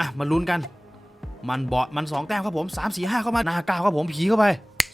อะมาลุ้นกัน มันบอดมันสองแต้มครับผมสามสี่ห้าเข้ามาหน้าเก้าครับผมผีเข้าไป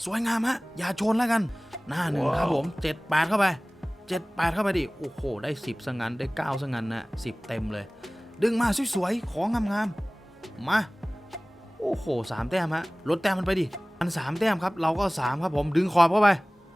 สวยงามฮะอย่าชนแล้วกัน หน้าหนึ่งครับผมเจ็ดแปดเข้าไปเจ็ดแปดเข้าไปดิโอ้โหได้สิบซะงั้นได้เก้าซะงั้นนะสิบเต็มเลย ดึงมาสวยๆของงามๆมาโอ้โหสามแต้มฮะลดแต้มมันไปดิมันสามแต้มครับ เราก็สามครับผมดึงขอบเข้าไป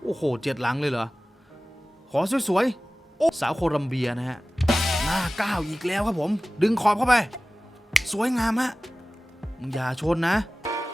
โอ้โหเจ็ดหลังเลยเหรอ ขอสวยๆโอ้สาวโคลัมเบียนะฮะ หน้าเก้าอีกแล้วครับผม ดึงขอบเข้าไป สวยงามฮะอย่าชนนะ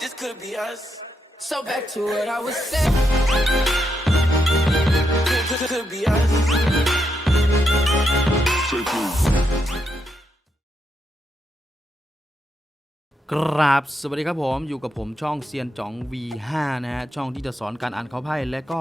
This could be us. So back to what I was saying. Could, could, could be us. กราบสวัสดีครับผมอยู่กับผมช่องเซียนจ่อง V5 นะฮะช่องที่จะสอนการอ่านเขาไพ่และก็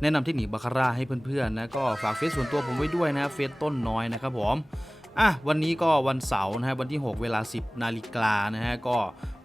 แนะนำเทคนิคบาคาร่าให้เพื่อนๆนะก็ฝากเฟซส่วนตัวผมไว้ด้วยนะเฟซต้นน้อยนะครับผม อะวันนี้ก็วันเสาร์นะฮะวันที่ 6 เวลา 10นาฬิกานะฮะก็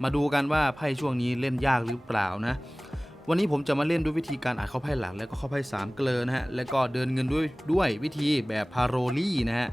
มาดูกันว่าไพ่ช่วงนี้เล่นยากหรือเปล่านะวันนี้ผมจะมาเล่นด้วยวิธีการอ่านข้าไพ่หลังและก็ข้าไพ่สามเกลอนะฮะและก็เดินเงินด้วยด้วยวิธีแบบพาโรลี่นะฮะ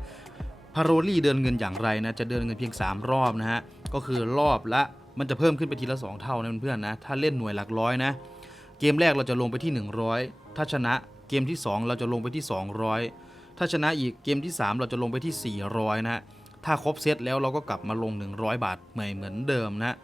พาโรลี่เดินเงินอย่างไรนะจะเดินเงินเพียง 3 รอบนะฮะก็คือรอบละมันจะเพิ่มขึ้นไปทีละ 2 เท่านะเพื่อนๆนะถ้าเล่นหน่วยหลักร้อยนะเกมแรกเราจะลงไปที่ 100 ถ้าชนะเกมที่ 2 เราจะลงไปที่ 200 ถ้าชนะอีกเกมที่ 3 เราจะลงไปที่ 400 นะฮะ ถ้าครบเซตแล้วเราก็กลับมาลง 100 บาทใหม่เหมือนเดิมนะ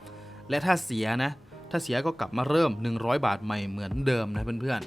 และถ้าเสียนะ ถ้าเสียก็กลับมาเริ่ม 100 บาทใหม่เหมือนเดิมนะเพื่อน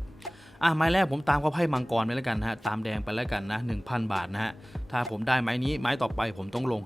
ๆ อะไม้แรกผมตามเขาไพ่มังกรไปแล้วกันนะฮะ ตามแดงไปแล้วกันนะ 1,000 บาทนะฮะ ถ้าผมได้ไม้นี้ไม้ต่อไปผมต้องลง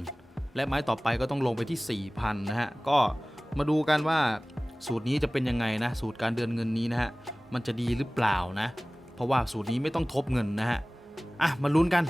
2,000 และไม้ต่อไปก็ต้องลงไปที่ 4,000 นะฮะ ก็มาดูกันว่าสูตรนี้จะเป็นยังไงนะ สูตรการเดินเงินนี้นะฮะ มันจะดีหรือเปล่านะ เพราะว่าสูตรนี้ไม่ต้องทบเงินนะฮะ อะมาลุ้นกัน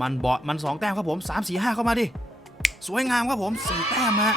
มันบอดมัน 2 แต้มครับผม 3 4 5 เข้ามาดิ สวยงามครับผม 4 แต้มฮะ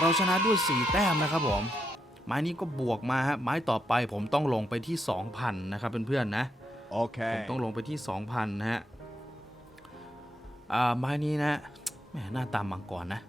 เราชนะด้วย 4 แต้มนะครับผม ไม้นี้ก็บวกมาฮะ ไม้ต่อไปผมต้องลงไปที่ 2,000 นะครับเพื่อนๆนะผม Okay. ต้องลงไปที่ 2,000 นะฮะ อ่า ไม้นี้นะแหมหน้าตามมังกรนะ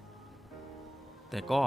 แต่ก็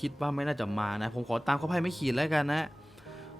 คิดว่าไม่น่าจะมานะ ผมขอตามเขาไพ่ไม่ขีดแล้วกันนะ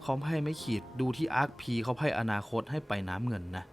เขาไพ่ไม่ขีดดูที่อาร์คพีเขาไพ่อนาคตให้ไปน้ำเงินนะ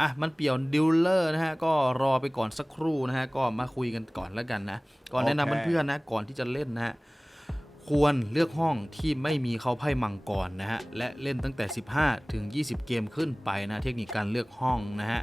อะมันเปี่ยวดิลเลอร์นะฮะก็รอไปก่อนสักครู่นะฮะก็มาคุยกันก่อนแล้วกันนะก่อนแนะนำโอเคเพื่อนๆนะก่อนที่จะเล่นนะฮะควรเลือกห้องที่ไม่มีเขาไพ่มังกรนะฮะและเล่นตั้งแต่ 15 ถึง 20 เกมขึ้นไปนะเทคนิคการเลือกห้องนะฮะ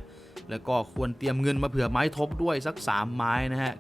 แล้วก็ควรเตรียมเงินมาเผื่อไม้ทบด้วยสัก 3 ไม้นะฮะ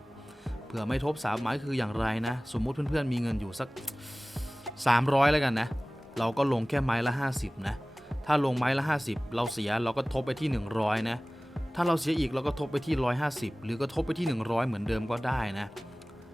เผื่อไม้ทบ 3 ไม้คืออย่างไรนะ สมมุติเพื่อนๆมีเงินอยู่สัก 300 แล้วกันนะ เราก็ลงแค่ไม้ละ 50 นะ ถ้าลงไม้ละ 50 เราเสียเราก็ทบไปที่ 100 นะ ถ้าเราเสียอีกเราก็ทบไปที่ 150 หรือก็ทบไปที่ 100 เหมือนเดิมก็ได้นะ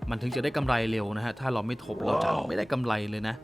มันถึงจะได้กำไรเร็วนะฮะ ถ้าเราไม่ทบเราจะไม่ได้กำไรเลยนะ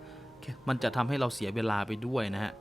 มันจะทำให้เราเสียเวลาไปด้วยนะฮะ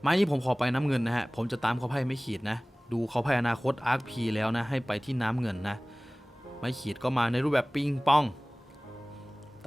ไม้นี้ผมขอไปน้ำเงินนะฮะ ผมจะตามเขาไพ่ไม่ขีดนะ ดูเขาไพ่อนาคตอาร์คพีแล้วนะ ให้ไปที่น้ำเงินนะ ไม่ขีดก็มาในรูปแบบปิงปอง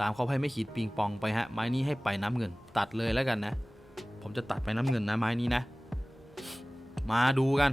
ตามเขาไพ่ไม่ขีดปิงปองไปฮะ ไม้นี้ให้ไปน้ำเงิน ตัดเลยแล้วกันนะ ผมจะตัดไปน้ำเงินนะไม้นี้นะ มาดูกัน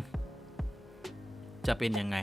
จะเป็นยังไง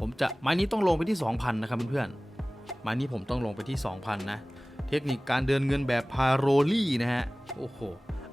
ผมจะไม้นี้ต้องลงไปที่ 2,000 นะครับเพื่อนๆไม้นี้ผมต้องลงไปที่ 2,000 นะ เทคนิคการเดินเงินแบบพาโรลี่นะฮะ โอ้โห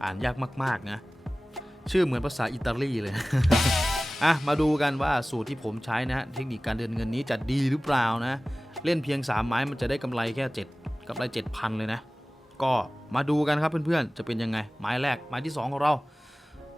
อ่านยากมากๆนะ ชื่อเหมือนภาษาอิตาลีเลยอะมาดูกันว่าสูตรที่ผมใช้นะฮะเทคนิคการเดินเงินนี้จะดีหรือเปล่านะ เล่นเพียง 3 ไม้มันจะได้กำไรแค่ 7กำไร7,000 เลยนะ ก็มาดูกันครับเพื่อนๆ จะเป็นยังไง ไม้แรก ไม้ที่ 2 ของเรา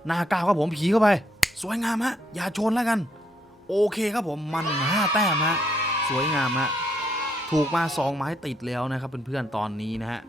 หน้าก้าวครับผมผีเข้าไป สวยงามฮะ อย่าชนแล้วกัน โอเคครับผมมันห้าแต้มฮะ สวยงามฮะ ถูกมา 2 ไม้ติดแล้วนะครับเพื่อนๆ ตอนนี้นะฮะ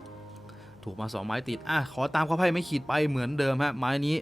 ถูกมา 2 ไม้ติด อะ ขอตามเขาไพ่ไม่ขีดไปเหมือนเดิมฮะ ไม้นี้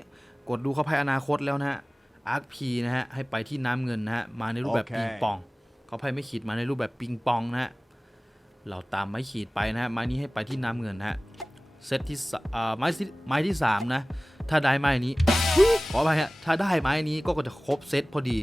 กดดูเขาไพ่อนาคตแล้วนะฮะอาร์คพีนะฮะ ให้ไปที่น้ำเงินนะฮะ มาในรูปแบบโอเคปิงปองเขา ไพ่ไม่ขีดมาในรูปแบบปิงปองนะฮะเราตามไม้ขีดไปนะฮะไม้นี้ให้ไปที่น้ำเงินนะฮะเซตที่สอ่าไม้ที่ไม้ที่สามนะถ้าได้ไม้นี้ขอไปฮะถ้าได้ไม้นี้ก็จะครบเซตพอดี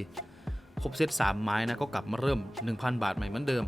ครบเซต3ไม้นะก็กลับมาเริ่ม 1,000 บาทใหม่เหมือนเดิม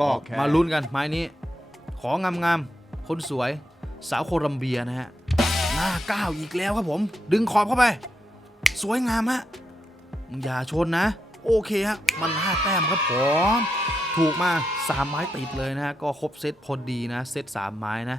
ก็โอเคมาลุ้นกันไม้นี้ ของามงามๆคนสวยสาวโคลัมเบียนะฮะหน้าก้าวอีกแล้วครับผม ดึงขอบเข้าไป สวยงามฮะอย่าชนนะ โอเคฮะ มันห้าแต้มครับผมถูกมา 3 ไม้ติดเลยนะฮะ ก็ครบเซตพอดีนะ เซต3 ไม้นะ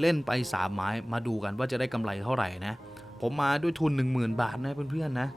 เล่นไป 3 ไม้มาดูกันว่าจะได้กำไรเท่าไหร่นะ ผมมาด้วยทุน 10,000 บาทนะเพื่อนๆนะ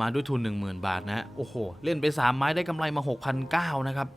มาด้วยทุน 10,000 บาทนะ โอ้โห เล่นไป 3 ไม้ได้กำไรมา 6,900นะครับ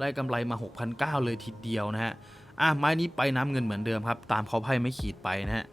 ได้กำไรมา 6,900 เลยทีเดียวนะฮะ อะ ไม้นี้ไปน้ำเงินเหมือนเดิมครับ ตามเขาไพ่ไม่ขีดไปนะฮะ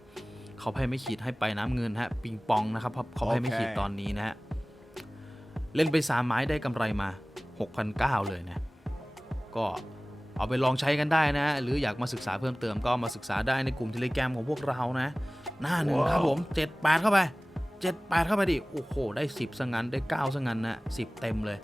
เขาไพ่ไม่ขีดให้ไปน้ำเงินฮะ ปิงปองนะครับเพราะเขาไพ่ไม่ขีดตอนนี้นะฮะ เล่นไป3ไม้ได้กำไรมา 6,900 เลยนะ ก็เอาไปลองใช้กันได้นะ หรืออยากมาศึกษาเพิ่มเติมก็มาศึกษาได้ในกลุ่มเทเลแกรมของพวกเรานะ หน้าหนึ่งครับผม7 8เข้าไป 7 8 เข้าไปดิ โอ้โห ได้ 10ซะงั้นได้9ซะงั้นนะ10 เต็มเลย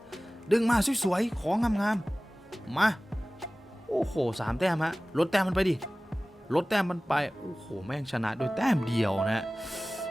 ดึงมาสวยๆ ของงามๆ มา โอ้โหสามแต้มฮะ ลดแต้มมันไปดิ ลดแต้มมันไป โอ้โห แม่งชนะโดยแต้มเดียวนะ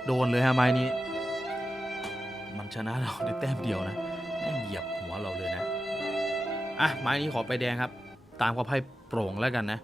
โดนเลยฮะไม้นี้ มันชนะเราด้วยแต้มเดียวนะแม่งเหยียบหัวเราเลยนะ อะไม้นี้ขอไปแดงครับ ตามเขาไพ่โปร่งแล้วกันนะ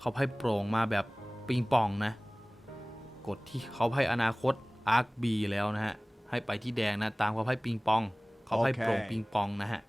เขาไพ่โปร่งมาแบบปิงปองนะ กดที่เขาไพ่อนาคตอาร์คบีแล้วนะฮะ ให้ไปที่แดงนะ ตามเขาไพ่ปิงปอง เขาไพ่โปร่งโอเคปิงปองนะฮะ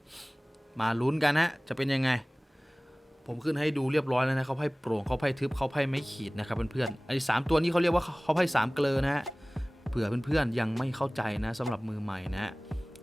มาลุ้นกันนะ จะเป็นยังไง ผมขึ้นให้ดูเรียบร้อยแล้วนะเขาไพ่โปร่งเขาไพ่ทึบเขาไพ่ไม่ขีดนะครับเพื่อนๆ ไอ้สามตัวนี้เขาเรียกว่าเขาไพ่สามเกลอนะฮะ เผื่อเพื่อนๆยังไม่เข้าใจนะสำหรับมือใหม่นะฮะ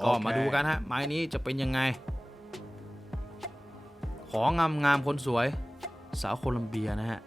ก็โอเคมาดูกันฮะไม้นี้จะเป็นยังไง ของงามงามๆคนสวย สาวโคลัมเบียนะฮะ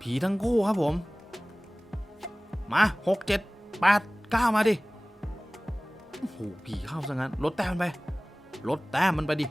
ผีทั้งคู่ครับผม มาหกเจ็ดแปดเก้ามาดิโอ้โหผีเข้าซะงั้น ลดแต้มมันไป ลดแต้มมันไปดิ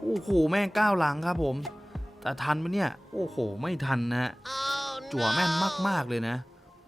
โอ้โห แม่งก้าวหลังครับผม แต่ทันไหมเนี่ย โอ้โห ไม่ทันนะฮะ จั่วแม่นมาก ๆ เลยนะ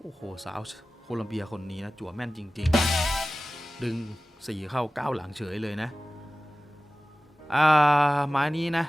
โอ้โห สาว โคลัมเบียคนนี้นะจั่วแม่นจริง ๆ ดึงสี่เข้าก้าวหลังเฉยเลยนะ อ่าไม้นี้นะ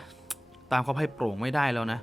ตามเขาไพ่โปร่งไม่ได้แล้วนะ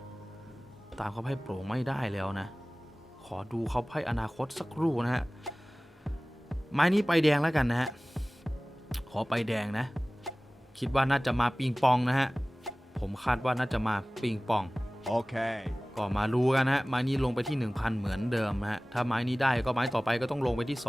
ตามเขาไพ่โปร่งไม่ได้แล้วนะ ขอดูเขาไพ่อนาคตสักครู่นะฮะไม้นี้ไปแดงแล้วกันนะฮะขอไปแดงนะ คิดว่าน่าจะมาปิงปองนะฮะ ผมคาดว่าน่าจะมาปิงปอง Okay. ก็มารู้กันนะฮะไม้นี้ลงไปที่ 1,000 เหมือนเดิมนะฮะถ้าไม้นี้ได้ก็ไม้ต่อไปก็ต้องลงไปที่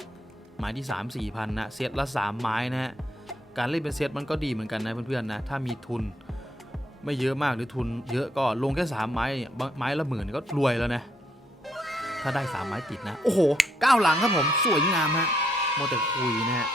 2,000 ไม้ที่ 3 4,000นะเซตละ 3 ไม้นะฮะการเล่นเป็นเซตมันก็ดีเหมือนกันนะเพื่อนๆนะถ้ามีทุนไม่เยอะมากหรือทุนเยอะก็ลงแค่ 3 ไม้เนี่ยไม้ละหมื่นก็รวยแล้วนะถ้าได้ 3 ไม้ติดนะ โอ้โหก้าวหลังครับผมสวยงามฮะโมแต่คุยนะฮะ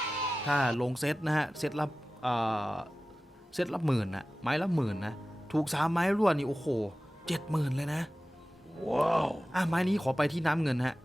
ถ้าลงเซตนะฮะเซตละเอ่อเซตละหมื่นนะไม้ละหมื่นนะถูก3ไม้รวดนี่โอ้โห เจ็ดหมื่นเลยนะ Wow. อะไม้นี้ขอไปที่น้ำเงินฮะ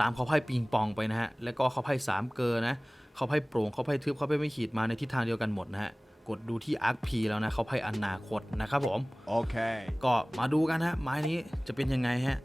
ตามเขาไพ่ปิงปองไปนะฮะ แล้วก็เขาไพ่สามเกอร์นะเขาไพ่โปร่งเขาไพ่ทึบเขาไพ่ไม่ขีดมาในทิศทางเดียวกันหมดนะฮะ กดดูที่อาร์คพีแล้วนะเขาไพ่อนาคตนะครับผม Okay. ก็มาดูกันฮะ ไม้นี้จะเป็นยังไงฮะ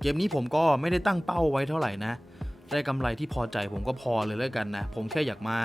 เกมนี้ผมก็ไม่ได้ตั้งเป้าไว้เท่าไหร่นะ ได้กำไรที่พอใจผมก็พอเลยแล้วกันนะ ผมแค่อยากมา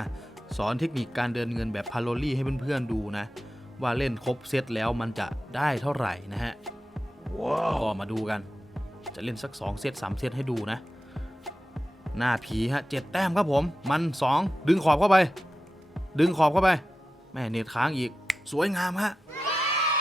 สอนเทคนิคการเดินเงินแบบพาโลลี่ให้เพื่อนๆดูนะ ว่าเล่นครบเซตแล้วมันจะได้เท่าไหร่นะฮะ Wow. ก็มาดูกัน จะเล่นสัก 2 เซต3 เซตให้ดูนะ หน้าผีฮะเจ็ดแต้มครับผม มัน 2 ดึงขอบเข้าไป ดึงขอบเข้าไปแม่เน็ตค้างอีก สวยงามฮะ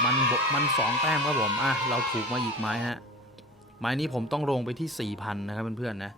มันบมัน2แต้มครับผม อะ เราถูกมาอีกไม้ฮะ ไม้นี้ผมต้องลงไปที่4,000นะครับเพื่อนๆนะ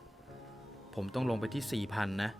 ผมต้องลงไปที่4,000นะ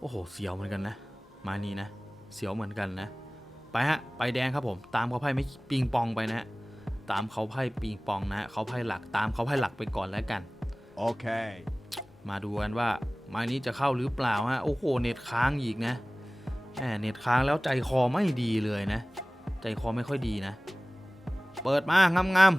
โอ้โห เสียวเหมือนกันนะ ไม้นี้นะ เสียวเหมือนกันนะ ไปฮะ ไปแดงครับผม ตามเขาไพ่ไม่ปิงปองไปนะฮะตามเขาไพ่ปิงปองนะฮะเขาไพ่หลัก ตามเขาไพ่หลักไปก่อนแล้วกัน Okay. มาดูกันว่าไม้นี้จะเข้าหรือเปล่าฮะ โอ้โห เน็ตค้างอีกนะแหมเน็ตค้างแล้วใจคอไม่ดีเลยนะ ใจคอไม่ค่อยดีนะ เปิดมางามงาม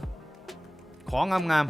ๆของงามงาม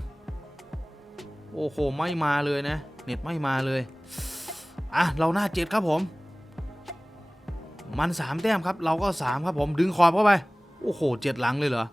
ๆ โอ้โห ไม่มาเลยนะ เน็ตไม่มาเลย อะ เราหน้าเจ็ดครับผม มันสามแต้มครับ เราก็สามครับผมดึงขอบเข้าไป โอ้โหเจ็ดหลังเลยเหรอ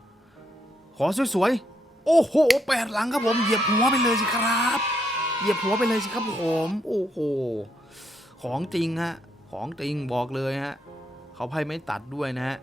ขอสวยๆ โอ้โหแปดหลังครับผมเหยียบหัวไปเลยสิครับ เหยียบหัวไปเลยสิครับผมโอ้โหของจริงฮะของจริงบอกเลยฮะเขาไพ่ไม่ตัดด้วยนะฮะ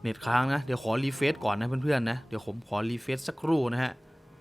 เน็ตค้างนะ เดี๋ยวขอรีเฟซก่อนนะเพื่อนๆนะ เดี๋ยวผมขอรีเฟซสักครู่นะฮะ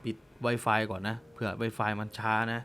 ปิด Wi-Fi ก่อนนะ เผื่อ Wi-Fi มันช้านะ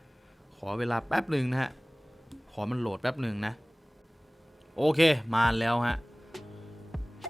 ขอเวลาแป๊บหนึ่งนะฮะ ขอมันโหลดแป๊บหนึ่งนะ โอเคมาแล้วฮะ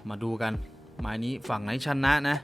มาดูกันไม้นี้ฝั่งไหนชนะนะ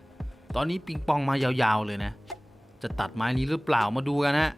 ตอนนี้ปิงปองมายาวๆเลยนะ จะตัดไม้นี้หรือเปล่ามาดูกันนะ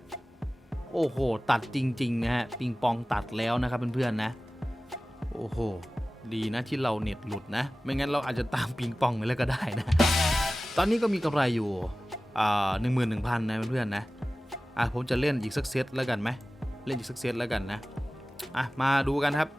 โอ้โห ตัดจริงๆนะฮะปิงปองตัดแล้วนะครับเพื่อนๆนะ โอ้โห ดีนะที่เราเน็ตหลุดนะ ไม่งั้นเราอาจจะตามปิงปองไปแล้วก็ได้นะ ตอนนี้ก็มีกำไรอยู่หนึ่งหมื่นหนึ่งพันนะเพื่อนๆนะอะผมจะเล่นอีกสักเซตแล้วกันไหมเล่นอีกสักเซตแล้วกันนะอะมาดูกันครับ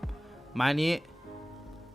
ไม้นี้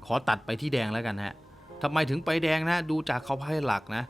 ขอตัดไปที่แดงแล้วกันฮะทำไมถึงไปแดงนะดูจากเขาไพ่หลักนะ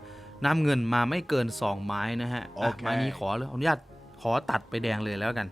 น้ำเงินมาไม่เกิน 2 ไม้นะฮะอะโอเคไม้นี้ขออนุญาตขอตัดไปแดงเลยแล้วกัน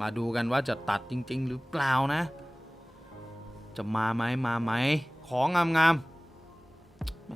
มาดูกันว่าจะตัดจริง ๆ หรือเปล่านะ จะมาไหมมาไหมของงามๆแหม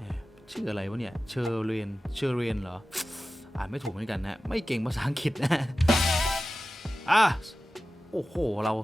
ชื่ออะไรวะเนี่ยเชอร์เรนเชอร์เรนเหรออ่านไม่ถูกเหมือนกันนะ ไม่เก่งภาษาอังกฤษนะอะโอ้โหเรา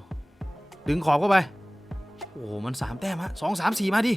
ดึงขอบเข้าไป โอ้โห มันสามแต้มฮะสองสามสี่มาดิ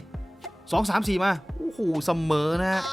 สองสามสี่มา โอ้โห เสมอนะฮะ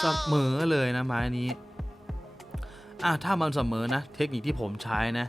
เสมอเลยนะไม้นี้ อะ ถ้ามันเสมอนะ เทคนิคที่ผมใช้นะ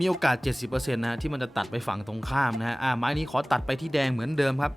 มีโอกาส 70%นะที่มันจะตัดไปฝั่งตรงข้ามนะฮะ อะ ไม้นี้ขอตัดไปที่แดงเหมือนเดิมครับ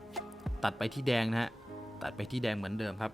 ตัดไปที่แดงนะฮะ ตัดไปที่แดงเหมือนเดิมครับ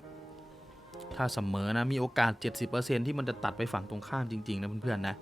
ถ้าเสมอนะ มีโอกาส 70%ที่มันจะตัดไปฝั่งตรงข้ามจริงๆนะเพื่อนๆนะ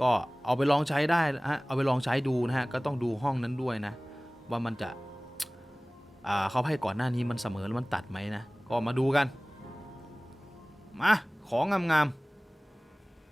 ก็เอาไปลองใช้ได้ฮะ เอาไปลองใช้ดูนะฮะ ก็ต้องดูห้องนั้นด้วยนะ ว่ามันจะเขาให้ก่อนหน้านี้มันเสมอแล้วมันตัดไหมนะ ก็มาดูกัน มาของงาม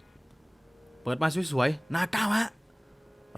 ๆ เปิดมาสวยๆ หน้าเก้าฮะ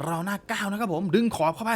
เราหน้าเก้านะครับผม ดึงขอบเข้าไป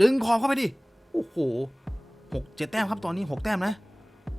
ดึงขอบเข้าไปดิ โอ้โหหกเจ็ดแต้มครับตอนนี้หกแต้มนะ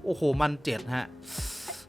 โอ้โห มันเจ็ดฮะ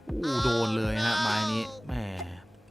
โอ้โดนเลยฮะไม้นี้ แหม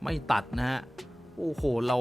ไม่ตัดนะฮะ โอ้โห เรา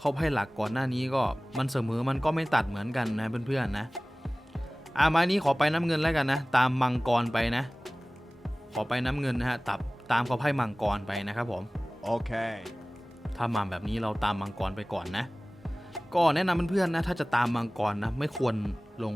เขาให้หลักก่อนหน้านี้ก็มันเสมอมันก็ไม่ตัดเหมือนกันนะเพื่อนๆนะอ่าไม้นี้ขอไปน้ำเงินแล้วกันนะ ตามมังกรไปนะ ขอไปน้ำเงินนะฮะตับตามเขาไพ่มังกรไปนะครับผม Okay. ถ้ามาแบบนี้เราตามมังกรไปก่อนนะ ก็แนะนำเพื่อนๆนะ ถ้าจะตามมังกรนะ ไม่ควรลง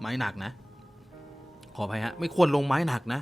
ไม้หนักนะ ขออภัยฮะ ไม่ควรลงไม้หนักนะ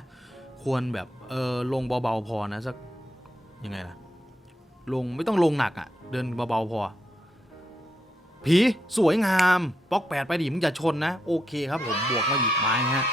ควรแบบเออลงเบาๆพอนะสักยังไงล่ะ ลงไม่ต้องลงหนักอะ่ะ เดินเบาๆพอ ผีสวยงามป๊อกแปดไปดิมึงอย่าชนนะ โอเคครับผมบวกมาอีกไม้ฮะ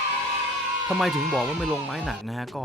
ทำไมถึงบอกว่าไม่ลงไม้หนักนะฮะก็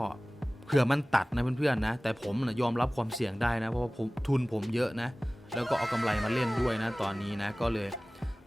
เผื่อมันตัดนะเพื่อนๆนะ แต่ผมนะยอมรับความเสี่ยงได้นะ เพราะว่าผมทุนผมเยอะนะ แล้วก็เอากำไรมาเล่นด้วยนะ ตอนนี้นะก็เลย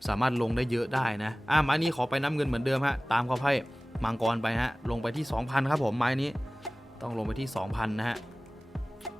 สามารถลงได้เยอะได้นะอะไม้นี้ขอไปน้ำเงินเหมือนเดิมฮะตามเขาไพ่มังกรไปฮะลงไปที่ 2,000 ครับผมไม้นี้ ต้องลงไปที่ 2,000 นะฮะ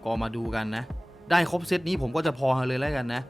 ก็มาดูกันนะ ได้ครบเซตนี้ผมก็จะพอเลยแล้วกันนะ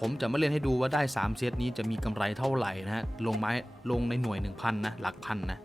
ผมจะมาเล่นให้ดูว่าได้ 3 เซตนี้จะมีกำไรเท่าไหร่นะฮะลงไม้ลงในหน่วย 1,000 นะ หลักพันนะ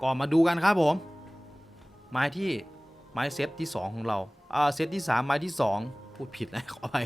ก็มาดูกันครับผม ไม้ที่ไม้เซตที่ 2 ของเราอ่าเซตที่ 3 ไม้ที่ 2 พูดผิดนะขอไป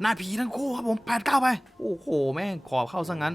หน้าผีทั้งคู่ครับผม8 9ไป โอ้โห แม่งขอบเข้าซะงั้น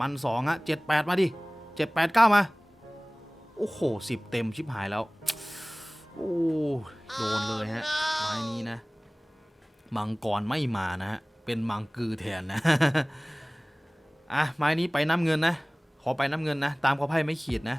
มัน2ฮะ7 8มาดิ7 8 9มา โอ้โห10เต็มชิบหายแล้ว โอ้โดนเลยฮะไม้นี้นะ มังกรไม่มานะฮะ เป็นมังกือแทนนะ อะไม้นี้ไปน้ำเงินนะ ขอไปน้ำเงินนะ ตามเขาไพ่ไม่ขีดนะ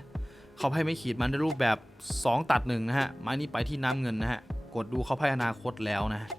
เขาไพ่ไม่ขีดมันในรูปแบบ 2 ตัดหนึ่งนะฮะ ไม้นี้ไปที่น้ำเงินนะฮะ กดดูเขาไพ่อนาคตแล้วนะฮะ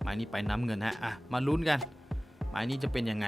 ไม้นี้ไปน้ำเงินฮะ อะ มาลุ้นกัน ไม้นี้จะเป็นยังไง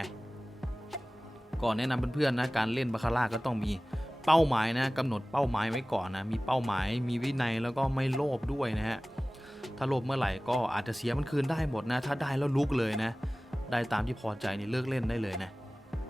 ก่อนแนะนำเพื่อนๆนะ การเล่นบาคาร่าก็ต้องมีเป้าหมายนะกำหนดเป้าหมายไว้ก่อนนะ มีเป้าหมาย มีวินัยแล้วก็ไม่โลภด้วยนะฮะ ถ้าลภเมื่อไหร่ก็อาจจะเสียมันคืนได้หมดนะ ถ้าได้แล้วลุกเลยนะ ได้ตามที่พอใจนี่เลิกเล่นได้เลยนะ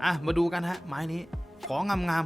อะ มาดูกันฮะ ไม้นี้ ของงาม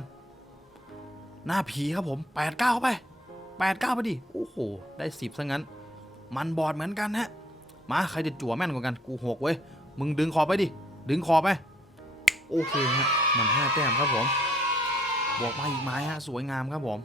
ๆ หน้าผีครับผม8ปดเก้าไป8ปดเก้าไปดิ โอ้โห ได้สิบซะงั้น มันบอดเหมือนกันฮะมา ใครจะจั่วแม่นกว่ากัน กูหกเว้ย มึงดึงคอไปดิ ดึงคอไป โอเคฮะ มันห้าแต้มครับผม บวกมาอีกไม้ฮะ สวยงามครับผม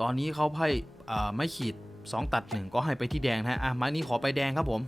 ตอนนี้เขาไพ่ไม่ขีด 2 ตัด 1 ก็ให้ไปที่แดงนะฮะอะไม้นี้ขอไปแดงครับผม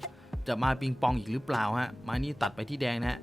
จะมาปิงปองอีกหรือเปล่าฮะไม้นี้ตัดไปที่แดงนะฮะ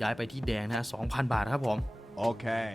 ย้ายไปที่แดงนะฮะ2,000บาทครับผม Okay.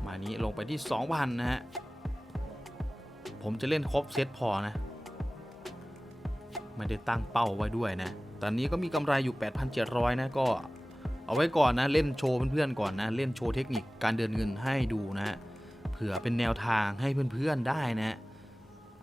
ไม้นี้ลงไปที่ 2,000นะฮะผมจะเล่นครบเซตพอนะ ไม่ได้ตั้งเป้าไว้ด้วยนะ ตอนนี้ก็มีกำไรอยู่ 8,700 นะ ก็เอาไว้ก่อนนะ เล่นโชว์เพื่อนๆก่อนนะ เล่นโชว์เทคนิคการเดินเงินให้ดูนะฮะเผื่อเป็นแนวทางให้เพื่อนๆได้นะฮะ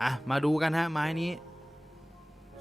อะ มาดูกันฮะไม้นี้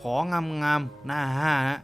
ของงามๆหน้าห้าฮะ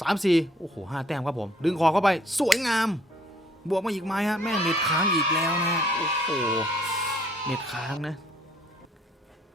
สามสี่โอ้โหห้าแต้มครับผม ดึงคอเข้าไปสวยงาม บวกมาอีกไม้ฮะแม่งเน็ตค้างอีกแล้วนะฮะโอ้โหเน็ตค้างนะ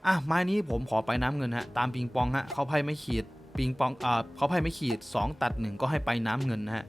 อะไม้นี้ผมขอไปน้ำเงินฮะตามปิงปองฮะเขาไพ่ไม่ขีดปิงปองอ่าเขาไพ่ไม่ขีด 2 ตัด 1 ก็ให้ไปน้ำเงินนะฮะ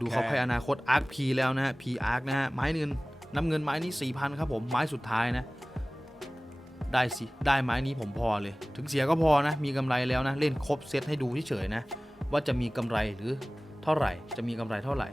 ดูเขาไพ่ Okay. อนาคตอาร์คพีแล้วนะฮะพีอาร์คนะฮะไม้เงินน้ำเงินไม้นี้4,000ครับผมไม้สุดท้ายนะ ได้สิได้ไม้นี้ผมพอเลย ถึงเสียก็พอนะ มีกำไรแล้วนะ เล่นครบเซตให้ดูเฉยๆนะ ว่าจะมีกำไรหรือเท่าไหร่ จะมีกำไรเท่าไหร่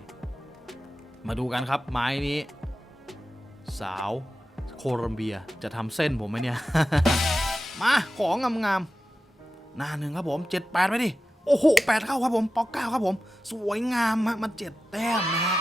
มาดูกันครับ ไม้นี้ สาวโคลัมเบียจะทำเส้นผมไหมเนี่ย มาของงามๆหน้าหนึ่งครับผมเจ็ดแปดไปดิโอ้โหแปดเข้าครับผมปอกเก้าครับผม สวยงามฮะมันเจ็ดแต้มนะฮะ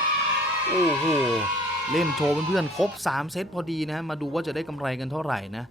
โอ้โหเล่นโชว์เพื่อนๆครบ 3 เซตพอดีนะ มาดูว่าจะได้กำไรกันเท่าไหร่นะ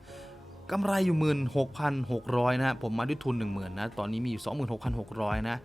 กำไรอยู่หมื่นหกพันหกร้อยนะผมมาด้วยทุน 1 0,000 นะ ตอนนี้มีอยู่ 26,600 นะ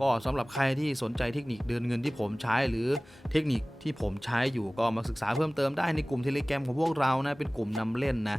ก็สำหรับใครที่สนใจเทคนิคเดินเงินที่ผมใช้หรือเทคนิคที่ผมใช้อยู่ก็มาศึกษาเพิ่มเติมได้ในกลุ่มเทเลแกรมของพวกเรานะเป็นกลุ่มนำเล่นนะ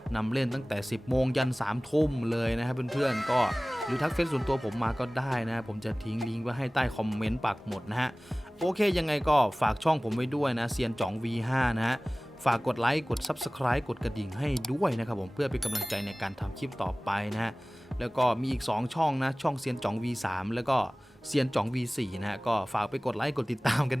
นำเล่นตั้งแต่ 10 โมงยัน 3 ทุ่มเลยนะครับเพื่อนๆก็หรือทักเฟซส่วนตัวผมมาก็ได้นะผมจะทิ้งลิงก์ไว้ให้ใต้คอมเมนต์ปักหมดนะฮะโอเคยังไงก็ฝากช่องผมไว้ด้วยนะเซียนจ่อง V5 นะฮะ ฝากกดไลค์กด Subscribe กดกระดิ่งให้ด้วยนะครับผมเพื่อเป็นกำลังใจในการทำคลิปต่อไปนะฮะแล้วก็มีอีก 2 ช่องนะ ช่องเซียนจ่อง V3 แล้วก็เซียนจ่อง V4 นะฮะก็ฝากไปกดไลค์กดติดตามกัน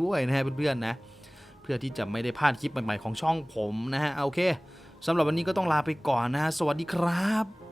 ด้วยนะฮะเพื่อนๆนะเพื่อที่จะไม่ได้พลาดคลิปใหม่ๆของช่องผมนะฮะโอเคสำหรับวันนี้ก็ต้องลาไปก่อนนะฮะสวัสดีครับ